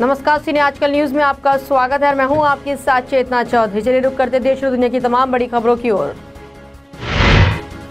नमस्कार सिने आजकल न्यूज़ में आपका स्वागत है मैं हूँ आपके साथ चेतना चौधरी। चलिए रुक करते देश और दुनिया की तमाम बड़ी खबरों की ओर।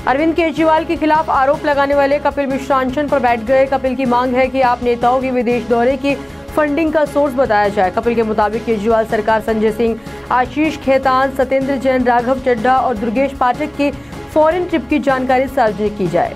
अरविंद केजरीवाल के खिलाफ आरोप लगाने वाले कपिल मिश्रांचन पर बैठ गए। कपिल की मांग है कि आप नेताओं के विदेश दौरे की फंडिंग का सोर्स बताया जाए। कपिल के मुताबिक केजरीवाल सरकार संजय सिंह, आशीष खेतान, सत्येंद्र जैन, राघव चड्ढा और दुर्गेश पाठक की फॉरेन ट्रिप की जानकारी सार्वजनिक की जाए।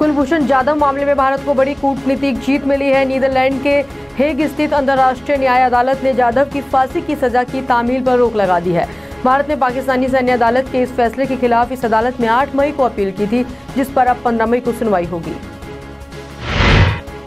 कुलभूषण जाधव मामले में भारत को बड़ी कूटनीतिक जीत मिली है। नीदरलैंड के हेग स्थित अंतर्राष्ट्रीय न्याय अदालत ने जाधव की फांसी की सजा की तामील पर रोक लगा दी है। भारत ने पाकिस्तानी सैन्य अदालत के इस फैसले के खिलाफ इस अदालत में 8 मई को अपील की थी, जिस पर अब 15 मई को सुनवाई होगी।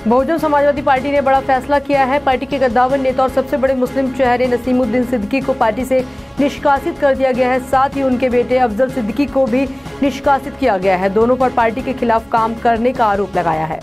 बहुजन समाजवादी पार्टी ने बड़ा फैसला किया है। पार्टी के गद्दावर नेता और सबसे बड़े मुस्लिम चेहरे नसीमुद्दीन सिद्दीकी को पार्टी से निष्कासित कर दिया गया है। साथ ही उनके बेटे अफजल सिद्दीकी को भी निष्कासित किया गया है। दोनों पर पार्टी के खिलाफ काम करने का आरोप लगाया है।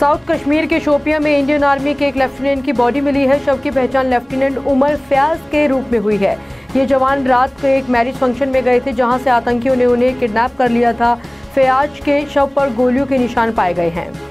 साउथ कश्मीर के शोपिया में इंडियन आर्मी के एक लेफ्टिनेंट की बॉडी मिली है। शव की पहचान लेफ्टिनेंट उमर फयाज के रूप में हुई है। ये जवान रात को एक मैरिज फ़ंक्शन में गए थे, जहाँ से आतंकियों ने उन्हें किडनैप कर लिया था। फयाज के शव पर गोलियों के निशान पाए गए हैं।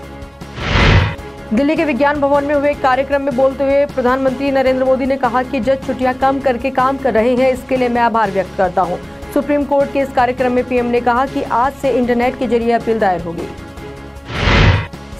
दिल्ली के विज्ञान भवन में हुए कार्यक्रम में बोलते हुए प्रधानमंत्री नरेंद्र मोदी ने कहा कि जज छुट्टियाँ कम करके काम कर रहे हैं, इसके लिए मैं आभार व्यक्त करता हूँ। सुप्रीम कोर्ट के इस कार्यक्रम में पीएम ने कहा कि आज से इंटरनेट के ज़रिए अपील दायर होगी।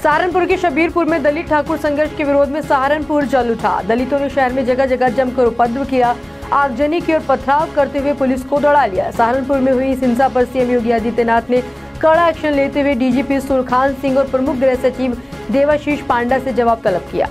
सहारनपुर के शबीरपुर में दलित ठाकुर संघर्ष के विरोध में सहारनपुर जल उठा। दलितों ने शहर में जगह जगह जमकर उपद्रव किया। आगजनी की ओर पथराव करते हुए पुलिस को दौड़ा लिया। सहारनपुर में हुई इस हिंसा पर सीएम योगी आदित्यनाथ ने कड़ा एक्शन लेते हुए डीजीपी सुरखान सिंह और प्रमुख गृह सचिव देवाशीष पांडा से जवाब तलब किया।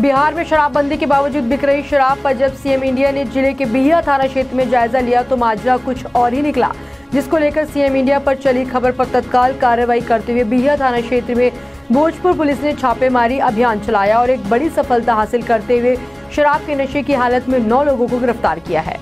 बिहार में शराबबंदी के बावजूद बिक रही शराब पर जब सीएम इंडिया ने ज़िले के बिहिया थाना क्षेत्र में जायजा लिया तो माजरा कुछ और ही निकला, जिसको लेकर सीएम इंडिया पर चली खबर पर तत्काल कार्रवाई करते हुए बिहिया थाना क्षेत्र में भोजपुर पुलिस ने छापेमारी अभियान चलाया और एक बड़ी सफलता हासिल करते हुए शराब के नशे की हालत में नौ लोगों को गिरफ़्तार किया है।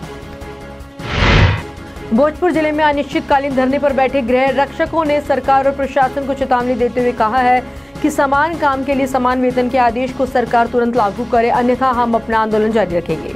भोजपुर ज़िले में अनिश्चितकालीन धरने पर बैठे गृह रक्षकों ने सरकार और प्रशासन को चेतावनी देते हुए कहा है कि समान काम के लिए समान वेतन के आदेश को सरकार तुरंत लागू करे, अन्यथा हम अपना आंदोलन जारी रखेंगे।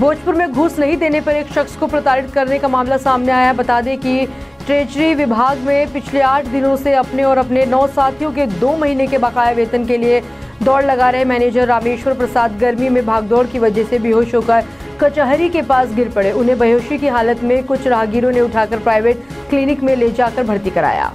भोजपुर में घूस नहीं देने पर एक शख्स को प्रताड़ित करने का मामला सामने आया। है बता दें कि ट्रेजरी विभाग में पिछले आठ दिनों से अपने और अपने नौ साथियों के दो महीने के बकाया वेतन के लिए दौड़ लगा रहे मैनेजर रामेश्वर प्रसाद गर्मी में भागदौड़ की वजह से बेहोश होकर कचहरी के पास गिर पड़े। उन्हें बेहोशी की हालत में कुछ राहगीरों ने उठाकर प्राइवेट क्लिनिक में ले जाकर भर्ती कराया।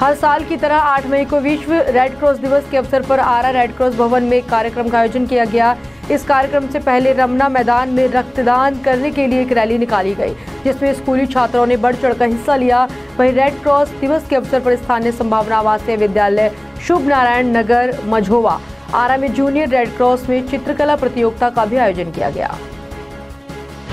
हर साल की तरह 8 मई को विश्व रेड क्रॉस दिवस के अवसर पर आरा रेड क्रॉस भवन में एक कार्यक्रम का आयोजन किया गया। इस कार्यक्रम से पहले रमना मैदान में रक्तदान करने के लिए एक रैली निकाली गई, जिसमें स्कूली छात्रों ने बढ़ चढ़कर हिस्सा लिया। वहीं रेड क्रॉस दिवस के अवसर पर स्थानीय संभावना आवासीय विद्यालय शुभ नारायण नगर, मझोवा। आरा में जूनियर रेड क्रॉस में चित्रकला प्रतियोगिता का भी आयोजन किया गया।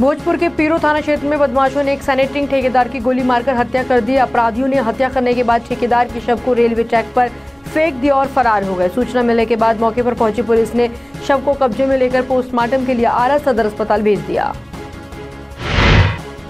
भोजपुर के पीरो थाना क्षेत्र में बदमाशों ने एक सैनिटरिंग ठेकेदार की गोली मारकर हत्या कर दी। अपराधियों ने हत्या करने के बाद ठेकेदार के शव को रेलवे ट्रैक पर फेंक दिया और फरार हो गए। सूचना मिलने के बाद मौके पर पहुँची पुलिस ने शव को कब्जे में लेकर पोस्टमार्टम के लिए आरा सदर अस्पताल भेज दिया।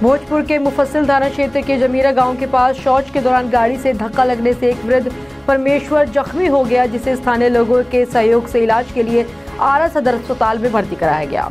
भोजपुर के मुफस्सिल थाना क्षेत्र के जमीरा गाँव के पास शौच के दौरान गाड़ी से धक्का लगने से एक वृद्ध परमेश्वर जख्मी हो गया, जिसे स्थानीय लोगों के सहयोग से इलाज के लिए आरा सदर अस्पताल में भर्ती कराया गया।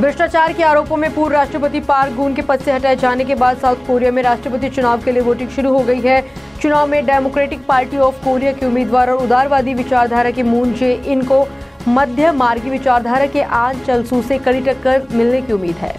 भ्रष्टाचार के आरोपों में पूर्व राष्ट्रपति पार्क गून के पद से हटाए जाने के बाद साउथ कोरिया में राष्ट्रपति चुनाव के लिए वोटिंग शुरू हो गई है। चुनाव में डेमोक्रेटिक पार्टी ऑफ़ कोरिया के उम्मीदवार और उदारवादी विचारधारा के मून जे इनको मध्य मार्गी विचारधारा के आन चलसू से कड़ी टक्कर मिलने की उम्मीद है।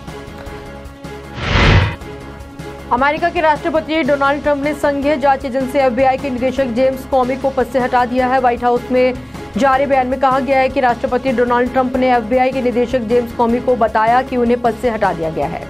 अमेरिका के राष्ट्रपति डोनाल्ड ट्रंप ने संघीय जाँच एजेंसी एफबीआई के निदेशक जेम्स कॉमी को पद से हटा दिया है। व्हाइट हाउस में जारी बयान में कहा गया है कि राष्ट्रपति डोनाल्ड ट्रंप ने एफबीआई के निदेशक जेम्स कॉमी को बताया कि उन्हें पद से हटा दिया गया है।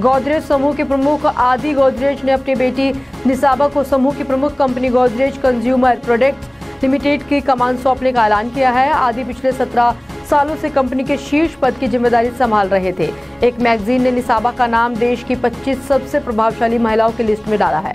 गोदरेज समूह के प्रमुख आदि गोदरेज ने अपनी बेटी निसाबा को समूह की प्रमुख company Godrej consumer products limited की कमान सौंपने का ऐलान किया है। आदि पिछले सत्रह सालों से कंपनी के शीर्ष पद की ज़िम्मेदारी संभाल रहे थे। एक मैगजीन ने निसाबा का नाम देश की 25 सबसे प्रभावशाली महिलाओं की लिस्ट में डाला है।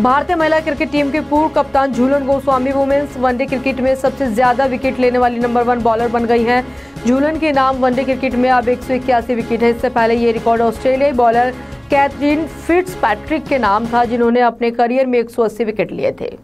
भारतीय महिला क्रिकेट टीम के पूर्व कप्तान Jhulan Goswami women's one day cricket में सबसे ज़्यादा विकेट लेने वाली नंबर वन बॉलर बन गई हैं। झूलन के नाम वनडे क्रिकेट में अब एक सौ इक्यासी विकेट है। इससे पहले ये रिकॉर्ड ऑस्ट्रेलियाई बॉलर कैथरीन फिट्स पैट्रिक के नाम था, जिन्होंने अपने करियर में 180 विकेट लिए थे।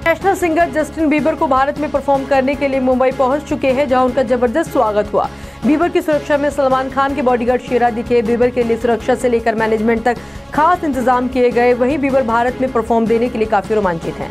नेशनल सिंगर जस्टिन बीबर को भारत में परफॉर्म करने के लिए मुंबई पहुँच चुके हैं, जहाँ उनका ज़बरदस्त स्वागत हुआ। बीबर की सुरक्षा में सलमान खान के बॉडीगार्ड शेरा दिखे। बीबर के लिए सुरक्षा से लेकर मैनेजमेंट तक खास इंतज़ाम किए गए। वहीं बीबर भारत में परफॉर्म देने के लिए काफ़ी रोमांचित हैं।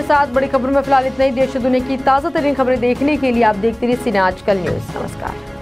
साथ बड़ी खबरों में फ़िलहाल इतना ही। देश दुनिया की ताज़ा तरीन खबरें देखने के लिए आप देखते रहिए सिने आजकल न्यूज़। नमस्कार।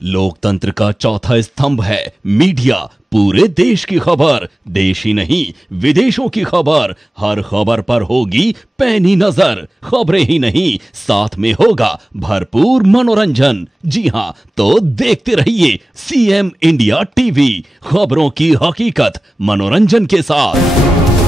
लोकतंत्र का चौथा स्तंभ है मीडिया, पूरे देश की खबर, देश ही नहीं, विदेशों की खबर। हर खबर पर होगी पैनी नज़र, खबरें ही नहीं, साथ में होगा भरपूर मनोरंजन। जी हाँ तो देखते रहिए सीएम इंडिया टीवी खबरों की हकीकत, मनोरंजन के साथ।